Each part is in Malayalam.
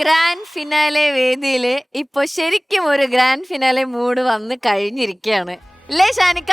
ഗ്രാൻഡ് ഫിനാലെ വേദിയിൽ ഇപ്പൊ ശരിക്കും ഒരു ഗ്രാൻഡ് ഫിനാലെ മൂഡ് വന്ന് കഴിഞ്ഞിരിക്കുകയാണ് ഇല്ലേ ഷാനിക്ക?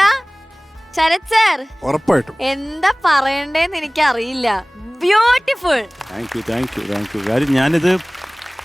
ശരത് സാർ ഉറപ്പായിട്ടും. എന്താ പറയണ്ടേന്ന് എനിക്ക് അറിയില്ല beautiful thank you thank you thank you കാര്യം ഞാനിത്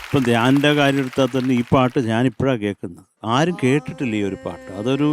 ഇപ്പം ധ്യാനിന്റെ കാര്യം എടുത്താൽ തന്നെ ഈ പാട്ട് ഞാനിപ്പോഴാണ് കേൾക്കുന്നത്. ആരും കേട്ടിട്ടില്ല ഈ ഒരു പാട്ട്. അതൊരു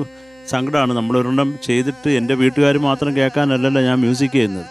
സങ്കടമാണ് നമ്മളൊരെണ്ണം ചെയ്തിട്ട് എന്റെ വീട്ടുകാർ മാത്രം കേൾക്കാനല്ലല്ലോ ഞാൻ മ്യൂസിക് ചെയ്യുന്നത്.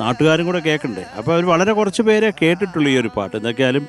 നാട്ടുകാരും കൂടെ കേൾക്കണ്ടേ? അപ്പോൾ അവർ വളരെ കുറച്ച് പേരെ കേട്ടിട്ടുള്ളൂ ഈ ഒരു പാട്ട്. എന്തൊക്കെയാലും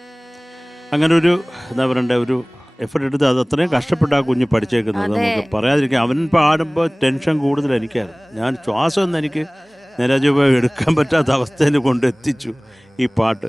അങ്ങനെ ഒരു എന്താ പറയണ്ടേ ഒരു എഫർട്ട് എടുത്ത് അത് അത്രയും കഷ്ടപ്പെട്ട് ആ കുഞ്ഞ് പഠിച്ചേക്കുന്നത് നമുക്ക് പറയാതിരിക്കാം അവൻ പാടുമ്പോൾ ടെൻഷൻ കൂടുതൽ എനിക്കായിരുന്നു ഞാൻ ശ്വാസം ഒന്നും എനിക്ക് നിരജുപ എടുക്കാൻ പറ്റാത്ത അവസ്ഥയിൽ കൊണ്ടെത്തിച്ചു ഈ പാട്ട്.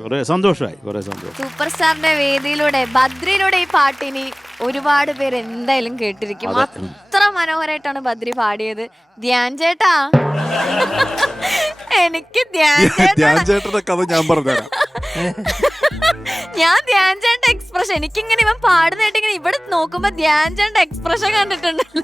കുറേ സന്തോഷമായി കുറേ സന്തോഷം. സൂപ്പർ സ്റ്റാറിന്റെ വേദിയിലൂടെ ബദ്രിയിലൂടെ ഈ പാട്ടിനി ഒരുപാട് പേര് എന്തായാലും കേട്ടിരിക്കും. അതെ. അത്ര മനോഹരമായിട്ടാണ് ബദ്രി പാടിയത്. ധ്യാൻ ചേട്ടാ. എനിക്ക് ധ്യാൻ ധ്യാൻ ചേട്ടാ ചേട്ടന്റെ കഥ ഞാൻ പറഞ്ഞുതരാം. ഞാൻ ധ്യാൻ ചേട്ടന്റെ എക്സ്പ്രഷൻ എനിക്കിങ്ങനെ ഇവൻ പാടുന്നതായിട്ട് ഇങ്ങനെ ഇവിടെ നോക്കുമ്പോ ധ്യാൻ ചേട്ടന്റെ എക്സ്പ്രഷൻ കണ്ടിട്ടുണ്ടല്ലോ.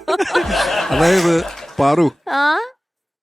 അതായത് പാറു. ആ?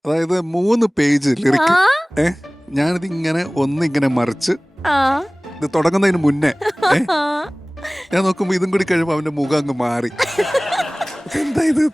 അതായത് മൂന്ന് പേജ് ആ? ലിറിക്ക് ഏ? ഞാനിത് ഇങ്ങനെ ഒന്നിങ്ങനെ മറിച്ച് ആ? ഇത് തുടങ്ങുന്നതിന് മുന്നേ ഏ? ആ. ഞാൻ നോക്കുമ്പോ ഇതും കൂടി കഴിയുമ്പോ അവന്റെ മുഖം അങ്ങ് മാറി. എന്താ ഇത്?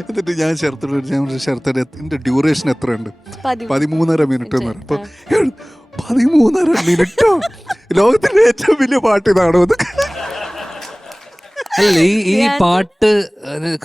എന്നിട്ട് ഞാൻ ശരത്തോട് ഞാൻ ശരത്തോടെ ഇതിന്റെ ഡ്യൂറേഷൻ എത്രയുണ്ട്. പതിമൂന്നര മിനിറ്റ് എന്ന് "ഏയ്, പതിമൂന്നര മിനിറ്റോ ലോകത്തിലെ ഏറ്റവും വലിയ പാട്ട് ഇതാണോ ഇത്? അല്ല ഈ ഈ പാട്ട്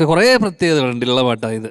കുറെ പ്രത്യേകതകളുണ്ട് ഉള്ള പാട്ടാണ് ഇത്.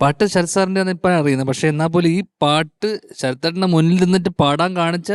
പാട്ട് ശരത് സാറിന്റെ ഇപ്പഴാണ് അറിയുന്നത്. പക്ഷെ എന്നാൽ പോലും ഈ പാട്ട് ശരത്തേട്ടന്റെ മുന്നിൽ നിന്നിട്ട് പാടാൻ കാണിച്ച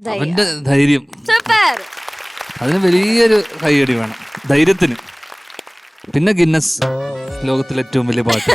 അവന്റെ ധൈര്യം. സൂപ്പർ. അതിന് വലിയൊരു കൈയടി വേണം. ധൈര്യത്തിന്. പിന്നെ ഗിന്നസ് ലോകത്തിലെ ഏറ്റവും വലിയ പാട്ട്.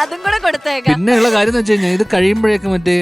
അതും കൂടെ കൊടുത്തേക്കാം. പിന്നെയുള്ള കാര്യം എന്ന് വെച്ച് കഴിഞ്ഞാൽ ഇത് കഴിയുമ്പോഴേക്കും മറ്റേ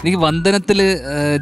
എനിക്ക് വന്ദനത്തിൽ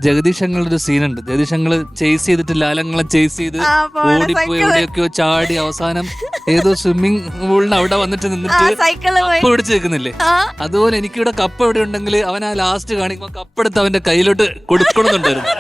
ജഗദീശങ്ങളുടെ ഒരു സീനുണ്ട്. ജഗദീശങ്ങൾ ചേസ് ചെയ്തിട്ട് ലാലങ്ങളെ ചേസ് ചെയ്ത് ആ, പോണ ഓടിപ്പോയി. എവിടെയൊക്കെയോ ചാടി അവസാനം ഏതോ സ്വിമ്മിംഗ് പൂളിന് അവിടെ വന്നിട്ട് ആ നിന്നിട്ട് സൈക്കിൾ പോയി. കപ്പ് പിടിച്ച് നിൽക്കുന്നില്ലേ? ആ. അതുപോലെ എനിക്കിവിടെ കപ്പ് എവിടെ ഉണ്ടെങ്കിൽ അവൻ ആ ലാസ്റ്റ് കാണിക്കുമ്പോൾ കപ്പെടുത്ത് അവന്റെ കയ്യിലോട്ട് കൊടുക്കണമെന്നുണ്ടായിരുന്നു.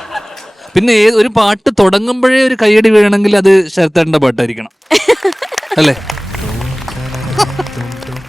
പിന്നെ ഏത് ഒരു പാട്ട് തുടങ്ങുമ്പോഴേ ഒരു കൈയടി വീഴണമെങ്കിൽ അത് ശരത്തേട്ടന്റെ പാട്ടായിരിക്കണം. അല്ലേ?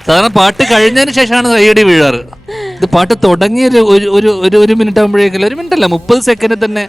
സാധാരണ പാട്ട് കഴിഞ്ഞതിന് ശേഷമാണ് കൈയടി വീഴാറ്. ഇത് പാട്ട് തുടങ്ങിയ ഒരു ഒരു- ഒരു ഒരു മിനിറ്റ് ആകുമ്പോഴേക്കല്ല ഒരു മിനിറ്റ് അല്ല മുപ്പത് സെക്കൻഡിൽ തന്നെ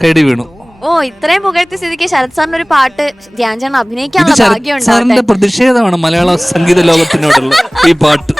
കൈയടി വീണു. ഓ ഇത്രയും പുകഴ്ത്തി സ്ഥിതിക്ക് ശരത് സാറിന്റെ ഒരു പാട്ട് ധ്യാൻ ചേട്ടൻ ഇത് അഭിനയിക്കാനുള്ള ശരത് സാറിന്റെ പ്രതിഷേധമാണ് മലയാള സംഗീത ലോകത്തിനോടുള്ള ഈ പാട്ട്.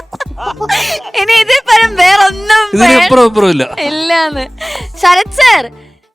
ഇനി ഇതിൽ പരം വേറൊന്നും ഇല്ല. ഇല്ലാന്ന്. ശരത് സർ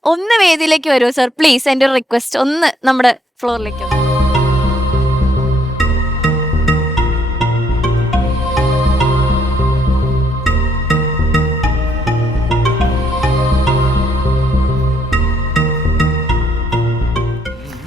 ഒന്ന് വേദിയിലേക്ക് വരൂ സർ പ്ലീസ് എന്റെ ഒരു റിക്വസ്റ്റ് ഒന്ന് നമ്മുടെ ഫ്ലോറിലേക്ക് ഒന്ന്.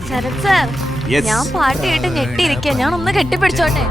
ശരത് സർ ഞാൻ പാട്ട് കേട്ട് ഞെട്ടിയിരിക്കുക ഞാൻ ഒന്ന് കെട്ടിപ്പിടിച്ചോട്ടെ?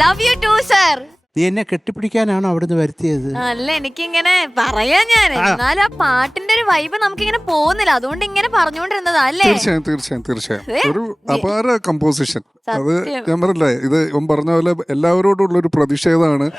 ലവ് യു ടു സർ നീ എന്നെ കെട്ടിപ്പിടിക്കാനാണോ അവിടുന്ന് വരുത്തിയത്? അല്ല എനിക്കിങ്ങനെ പറയാ ഞാൻ. എന്നാലും ആ പാട്ടിന്റെ ഒരു വൈബ് നമുക്കിങ്ങനെ പോകുന്നില്ല. അതുകൊണ്ട് ഇങ്ങനെ പറഞ്ഞുകൊണ്ടിരുന്നതാ അല്ലേ? തീർച്ചയായും തീർച്ചയായും തീർച്ചയായും. ഒരു അപാര കമ്പോസിഷൻ അത് ഞാൻ പറഞ്ഞില്ലേ ഇത് ഇവൻ പറഞ്ഞ പോലെ എല്ലാവരോടുള്ള ഒരു പ്രതിഷേധമാണ്.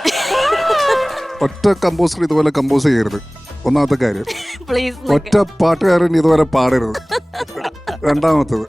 ഒറ്റ കമ്പോസർ ഇതുപോലെ കമ്പോസ് ചെയ്യരുത്. ഒന്നാമത്തെ കാര്യം. ഒറ്റ പാട്ടുകാരൻ ഇതുവരെ പാടരുത്. രണ്ടാമത്തത്.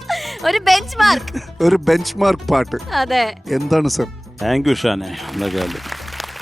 ഒരു ബെഞ്ച് മാർക്ക് ഒരു ബെഞ്ച് മാർക്ക് പാട്ട്. അതെ. എന്താണ് സർ താങ്ക് യു ഷാനെ.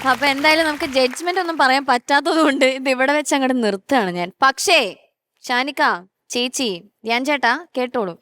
അപ്പൊ എന്തായാലും നമുക്ക് ജഡ്ജ്മെന്റ് ഒന്നും പറയാൻ പറ്റാത്തത് കൊണ്ട് ഇത് ഇവിടെ വെച്ച് അങ്ങോട്ട് നിർത്തുകയാണ് ഞാൻ. പക്ഷേ ഷാനിക്ക ചേച്ചി ഞാൻ ചേട്ടാ കേട്ടോളൂ.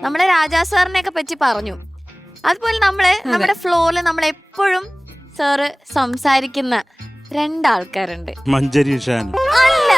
നമ്മളെ രാജാ സാറിനെ ഒക്കെ പറ്റി പറഞ്ഞു. അതുപോലെ നമ്മൾ നമ്മുടെ ഫ്ലോറിൽ നമ്മൾ എപ്പോഴും സാറ് സംസാരിക്കുന്ന രണ്ടാൾക്കാരുണ്ട്. മഞ്ചരി അല്ല.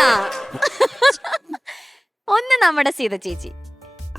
ഒന്ന് നമ്മുടെ സീത ചേച്ചി.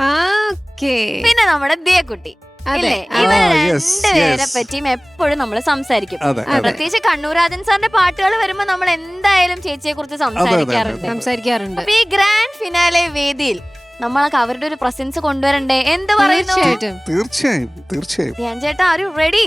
ഓക്കേ. പിന്നെ നമ്മുടെ ദിയക്കുട്ടി അതെ. ഇവർ രണ്ടുപേരെ പറ്റിയും എപ്പോഴും നമ്മൾ സംസാരിക്കും. പ്രത്യേകിച്ച് കണ്ണൂരാജൻ സാറിന്റെ പാട്ടുകൾ വരുമ്പോ നമ്മൾ എന്തായാലും ചേച്ചിയെ കുറിച്ച് സംസാരിക്കാറുണ്ട്. സംസാരിക്കാറുണ്ട്. അപ്പൊ ഈ ഗ്രാൻഡ് ഫിനാലെ വേദിയിൽ നമ്മളൊക്കെ അവരുടെ ഒരു പ്രസൻസ് കൊണ്ടുവരണ്ടേ? എന്ത് പറയുന്നു? തീർച്ചയായിട്ടും. തീർച്ചയായും തീർച്ചയായും. ഞാൻ ചേട്ടാ ആരും റെഡി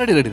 റെഡി റെഡി